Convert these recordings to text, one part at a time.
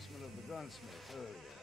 basement of the gunsmith oh, earlier.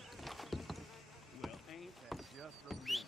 Well, ain't that just romantic?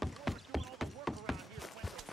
I'm always doing all the work around here, Wendell,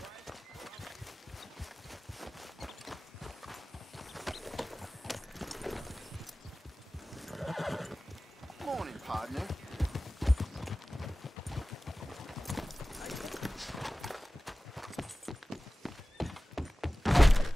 right? Morning, partner.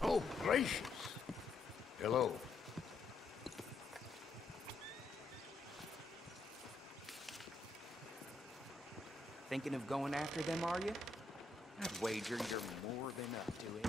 Oh, gracious. Thinking of going after them, are you? I'd wager you're more than up to it.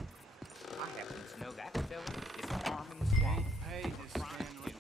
I happen to know that fella is in the swamp. Hey, this Stanley.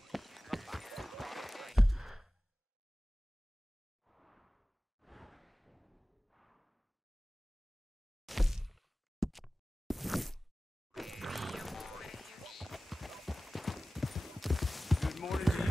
Good morning to you.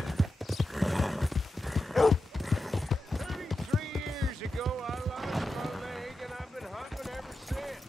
Thirty-three years ago, I lost my leg, and I've been hopping ever since.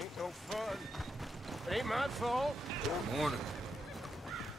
Ain't no fun. It ain't my fault. Good morning.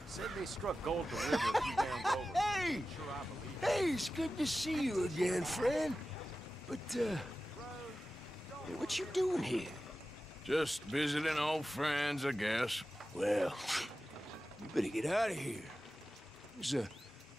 Said they struck gold the river a few over. Hey! Sure. Hey, it's good to see you again, friend. But, uh... what you doing here? Just visiting old friends, I guess. Well, you better get out of here. There's a...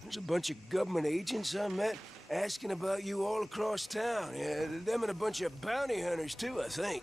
There's a bunch of government agents I met asking about you all across town. Yeah, them and a bunch of bounty hunters, too, I think.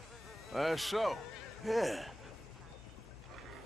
That's so. Yeah.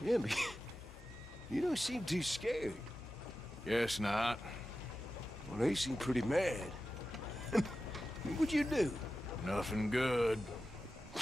Yeah, but you don't seem too scared. Guess not. Well, they seem pretty mad. What'd you do? Nothing good.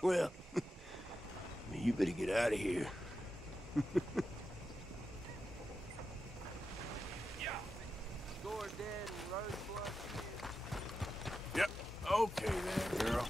Well, I mean, you better get out of here. Yep. Okay then, girl.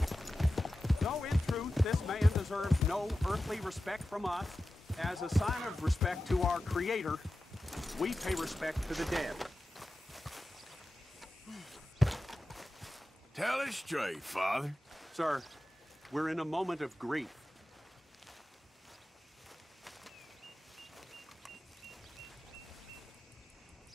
Though in truth, this man deserves no earthly respect from us, as a sign of respect to our Creator, we pay respect to the dead. Tell it straight, Father. Sir, we're in a moment of grief.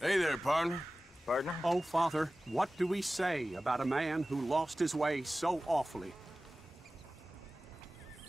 Hey there, partner. Oh, Father, what do we say about a man who lost his way so awfully?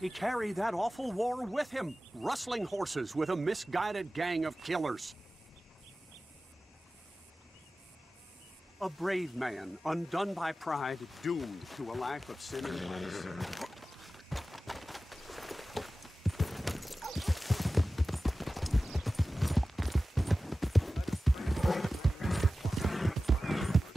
He carried that awful war with him, rustling horses with a misguided gang of killers. A brave man, undone by pride, doomed to a life of sin and vice.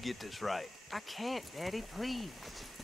Ain't going till you get this right. I can't, Daddy, please.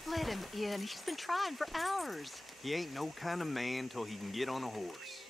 Let him in. He's been trying for hours. He ain't no kind of man till he can get on a horse.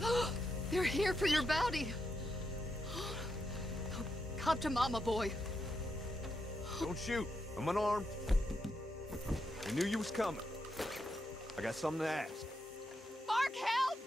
They're here for your bounty. Come to Mama, boy. Don't shoot. I'm unarmed. I knew you was coming. I got something to ask. Mark, help!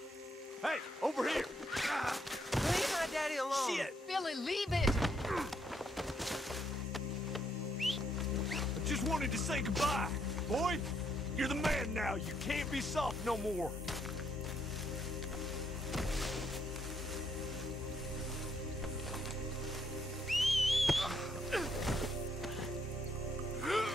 Hey, over here! Leave my daddy alone. Shit! Billy, leave it! I just wanted to say goodbye, boy. You're the man now. You can't be soft no more.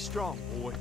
Strong, boy.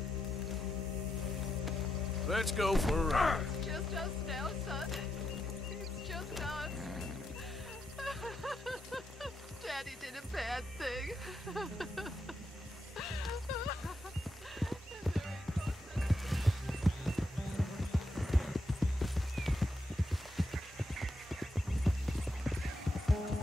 Let's go for a ride. Just us now, son. It's just us. Daddy did a bad thing.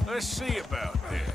Let's see about this.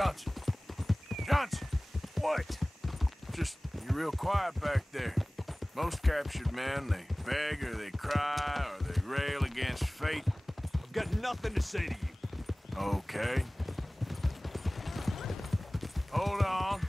Johnson. Johnson. What? Just, you're real quiet back there. Most captured men, they beg or they cry or they rail against fate. I've got nothing to say to you. Okay. Hold on.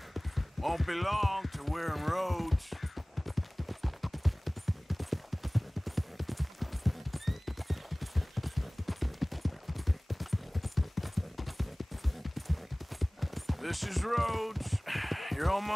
Won't be long till we're in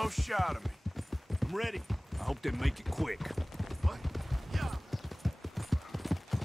You're shot of me. I'm ready. I hope they make it quick. What? Yeah.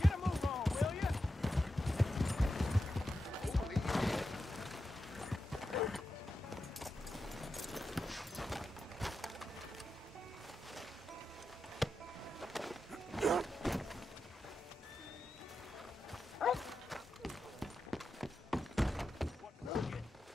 Get a move on, will you?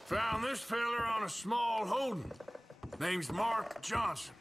Found this feller on a small holding. Name's Mark Johnson.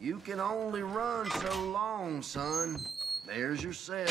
You can only run so long, son. There's your cell.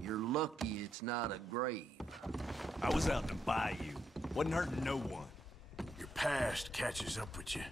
You're lucky it's not a grave. I was out in the bayou. Wasn't hurting no one. Your past catches up with you.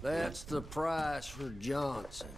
That's the price for Johnson.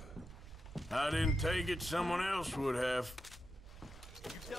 I didn't take it, someone else would have.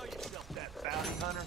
Tell yourself that, bounty hunter.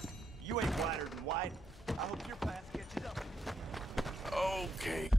You ain't whiter than white. I hope your past catches up. Okay.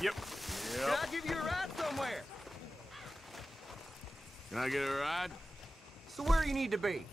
Yep, yep. Can I give you a ride somewhere? Can I get a ride? So where you need to be?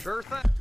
Sure thing.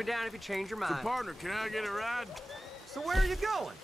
Me down if you change your So, mind. partner, can I get a ride? So where are you going?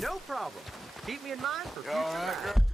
No problem. Keep me in mind for future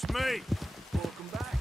It's me. Welcome back.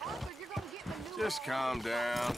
Arthur, you're gonna get me a new Just calm down.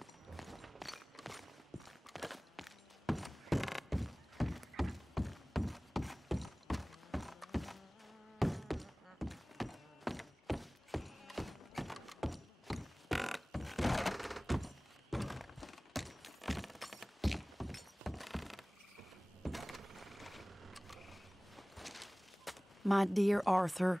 My dear Arthur,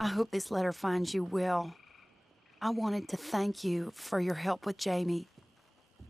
I hope this letter finds you well. I wanted to thank you for your help with Jamie.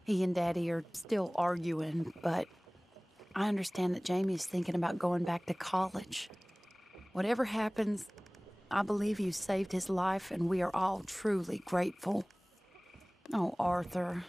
He and Daddy are still arguing, but I understand that Jamie is thinking about going back to college. Whatever happens, I believe you saved his life, and we are all truly grateful. Oh, Arthur,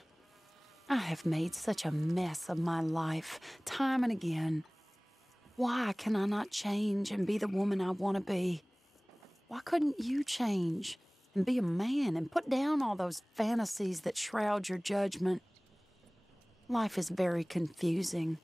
I have made such a mess of my life, time and again. Why can I not change and be the woman I want to be? Why couldn't you change and be a man and put down all those fantasies that shroud your judgment? Life is very confusing,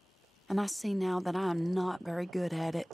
and I see now that I am not very good at it.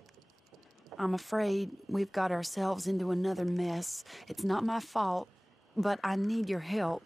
I'm afraid we've got ourselves into another mess. It's not my fault, but I need your help.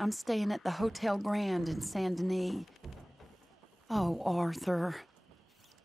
I'm staying at the Hotel Grand in Saint Denis. Oh, Arthur.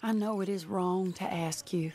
I know it is wrong to ask you,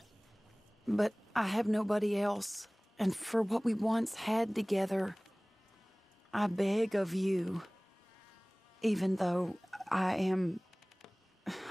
but I have nobody else, and for what we once had together, I beg of you, even though I am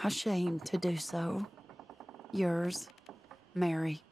ashamed to do so. Yours, Mary.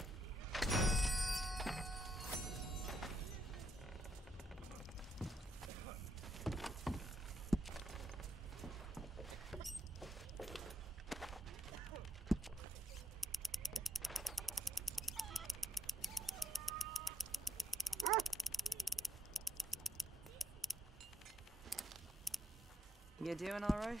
You doing all right?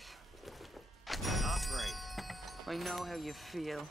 Not great. I know how you feel.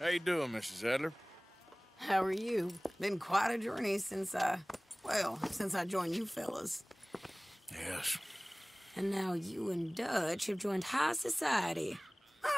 How you doing, Mrs. Adler? How are you? Been quite a journey since I, well, since I joined you fellas. Yes. And now you and Dutch have joined high society.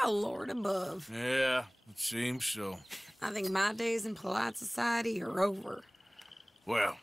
Oh, Lord above. Yeah, it seems so. I think my days in polite society are over. Well,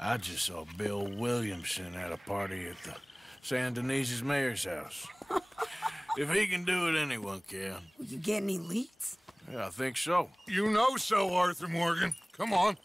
I just saw Bill Williamson at a party at the Saint Denis's mayor's house. if he can do it, anyone can. You get any leads? Yeah, I think so. You know so, Arthur Morgan. Come on.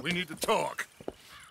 We need to talk.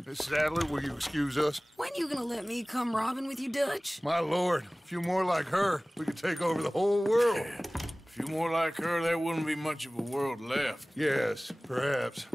Mrs. Adler, will you excuse us? When you gonna let me come robbing with you, Dutch? My lord, a few more like her, we could take over the whole world. A few more like her, there wouldn't be much of a world left. Yes, perhaps.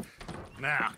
Now,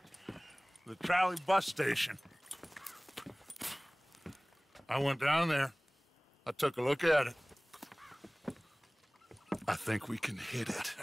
the trolley bus station. I went down there. I took a look at it. I think we can hit it.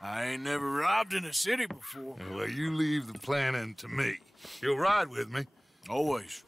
I ain't never robbed in a city before. Well, you leave the planning to me. You'll ride with me. Always.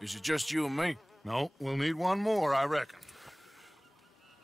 Is it just you and me? No, we'll need one more, I reckon.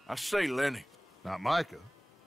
I say Lenny. Not Micah.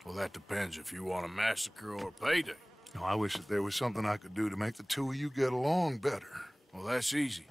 Well, that depends if you want a massacre or a payday. No, I wish that there was something I could do to make the two of you get along better. Well, that's easy.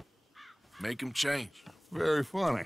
Make him change. Very funny.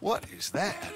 What is that?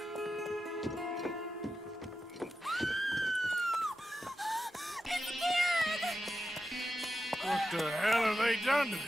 The hell have they done to me?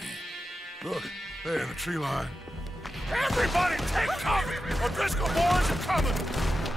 Look, there in the tree line. Everybody take cover! O'Driscoll boys are coming!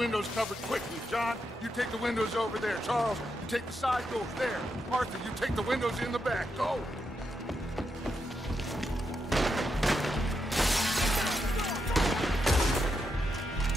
Windows covered quickly. John, you take the windows over there. Charles, you take the side doors there. Arthur, you take the windows in the back. Go!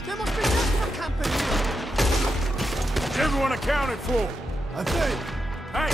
There must be desperate company. Is everyone accounted for? I think. Hey!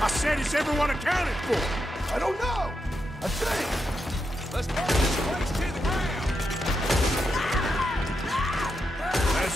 I said, is everyone accounted for? I don't know! I think. Let's burn this place to the ground.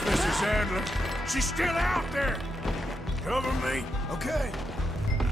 Mrs. Adler. She's still out there! Cover me. Okay.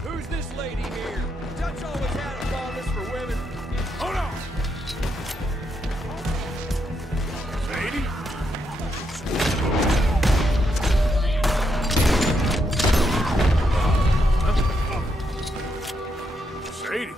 Who's this lady here? Dutch always had a fondness for women. Hold on! Sadie? Sadie?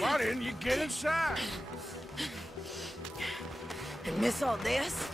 Why didn't you get inside? And miss all this?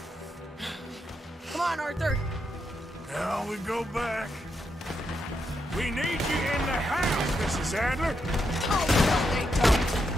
Come on, Arthur. Now we go back. We need you in the house, Mrs. Adler. Oh, no, they don't.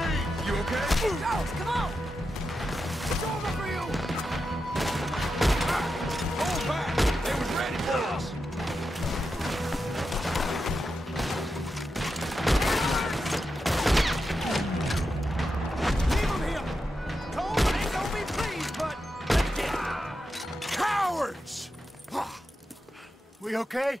Okay?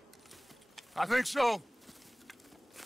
I think so.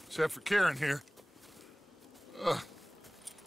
Except for Kieran here. Ugh,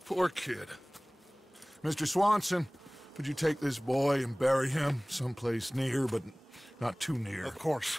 poor kid. Mr. Swanson, would you take this boy and bury him someplace near, but not too near? Of course.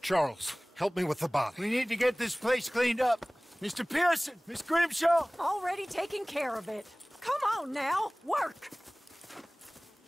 Charles, help me with the body. We need to get this place cleaned up. Mr. Pearson, Miss Grimshaw. Already taking care of it. Come on now, work.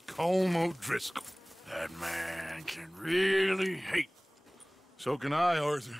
Colm O'Driscoll. That man can really hate. So can I, Arthur.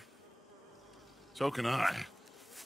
So can I.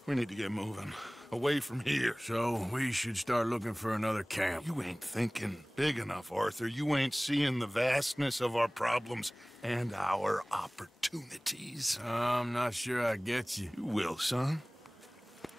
We need to get moving. Away from here. So we should start looking for another camp. You ain't thinking big enough, Arthur. You ain't seeing the vastness of our problems and our opportunities. I'm not sure I get you. You will, son.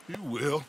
You will.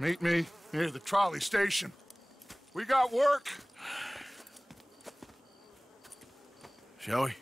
Meet me near the trolley station. We got work. Shall we?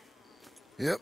Yep.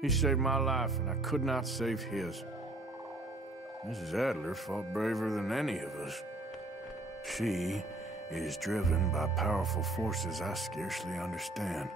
He saved my life, and I could not save his. Mrs. Adler fought braver than any of us. She is driven by powerful forces I scarcely understand.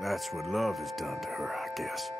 That's what love has done to her, I guess.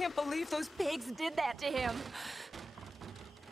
Can't believe those pigs did that to him.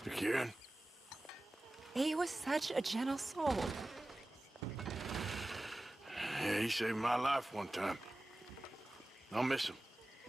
To Kieran? He was such a gentle soul. Yeah, he saved my life one time. I'll miss him.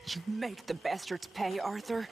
You make the bastards pay, Arthur.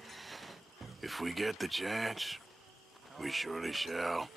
If we get the chance, we surely shall.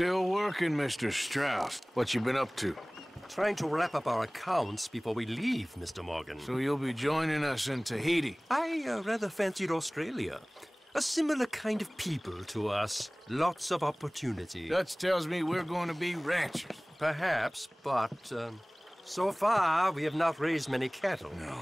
Still working, Mr. Strauss. What you been up to? Trying to wrap up our accounts before we leave, Mr. Morgan. So you'll be joining us in Tahiti? I uh, rather fancied Australia. A similar kind of people to us. Lots of opportunity. Dutch tells me we're going to be ranchers. Perhaps, but um, so far we have not raised many cattle. No.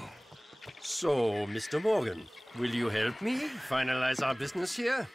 So, Mr. Morgan, will you help me finalize our business here?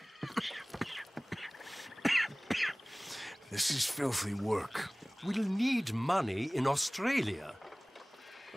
This is filthy work. We'll need money in Australia.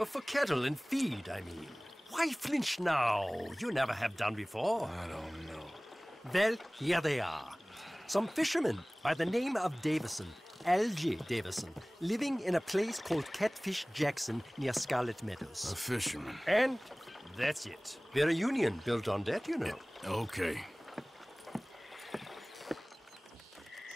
Uh, For cattle and feed, I mean. Why flinch now? You never have done before. I don't know. Well, here they are. Some fishermen by the name of Davison, L.J. Davison, living in a place called Catfish Jackson near Scarlett Meadows. A fisherman. And that's it. We're a union built on that, you know. Okay.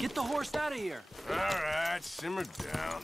Get the horse out of here. All right, simmer down.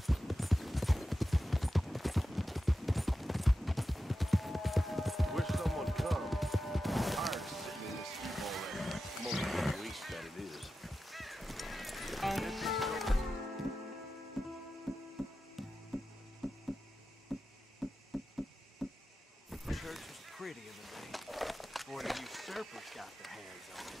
Usurpers got their hands on it.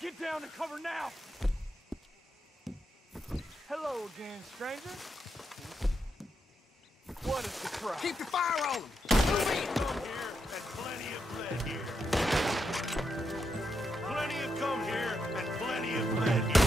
Get down and cover now! Hello again, stranger. What is the cry? Keep the fire on! Come here and plenty of blood here. Plenty of come here and plenty of blood here.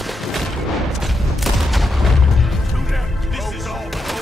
This is all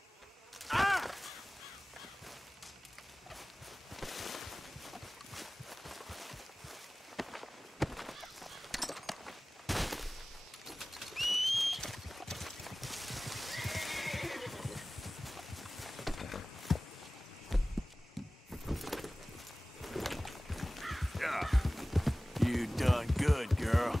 good, girl.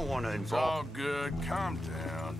Don't want to It's all involve... good. Calm down.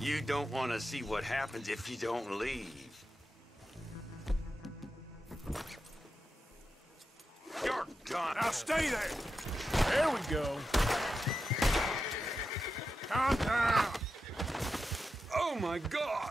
You don't want to see what happens if you don't leave. You're done. Now stay there. There we go. Calm down. Oh my God!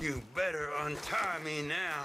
You better untie me now.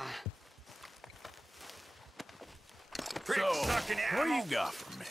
Prick So, sucking what do you got for me?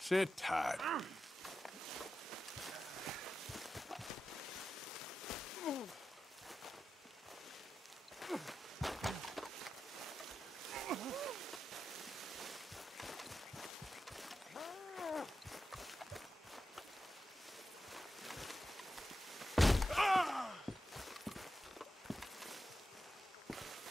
Sit tight. Shit.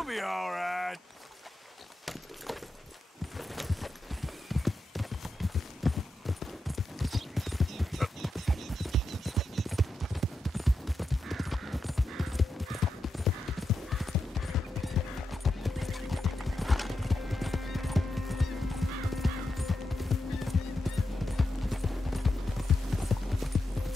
You'll be all right.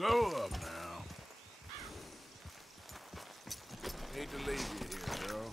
Slow up now. Hate to leave you here, Daryl.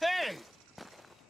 Hey!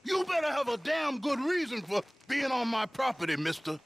You better have a damn good reason for being on my property, mister.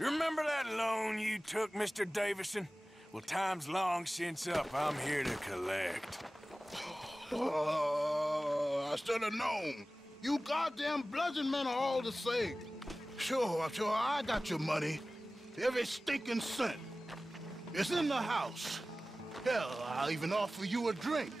You remember that loan you took, Mr. Davison? Well, time's long since up. I'm here to collect. Oh, I should have known. You goddamn bludgeon men are all the same. Sure, sure, I got your money. Every stinking cent. It's in the house. Hell, I'll even offer you a drink.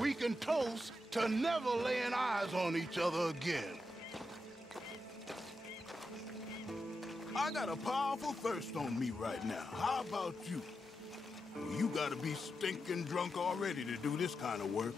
We can toast to never laying eyes on each other again. I got a powerful thirst on me right now. How about you? You gotta be stinking drunk already to do this kind of work.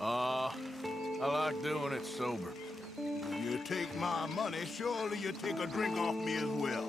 Uh, I like doing it sober. You take my money, surely you take a drink off me as well.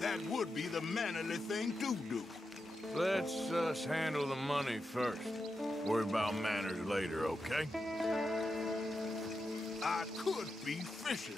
That would be the mannerly thing to do. Let's us handle the money first. Worry about manners later, okay? I could be fishing.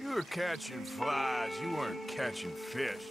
You were catching flies, you weren't catching fish.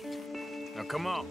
Now come on.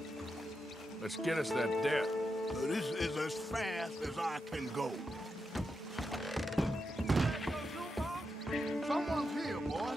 Let's get us that debt. This is as fast as I can go. Someone's here, boy.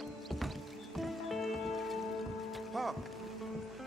Pop,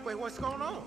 wait, what's going on?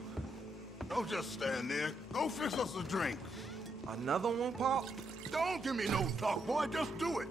Don't just stand there. Go fix us a drink. Another one, Pop? Don't give me no talk, boy. Just do it.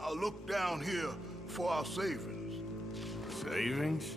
I'll look down here for our savings. Savings?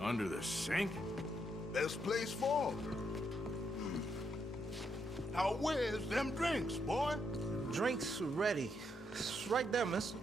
Under the sink? Best place for 'em. Now, where's them drinks, boy? Drinks ready. It's right there, mister.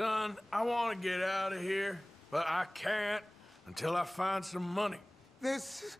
Son, I want to get out of here, but I can't until I find some money. There's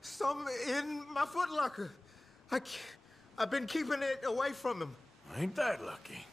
some in my footlocker. I I've been keeping it away from him. Ain't that lucky?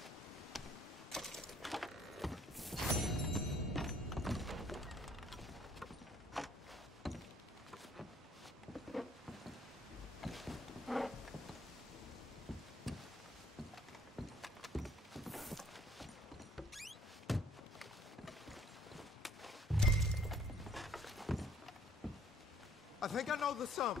I think I know the sum.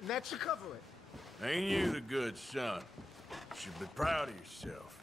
And that should cover it. Ain't you the good son? You should be proud of yourself.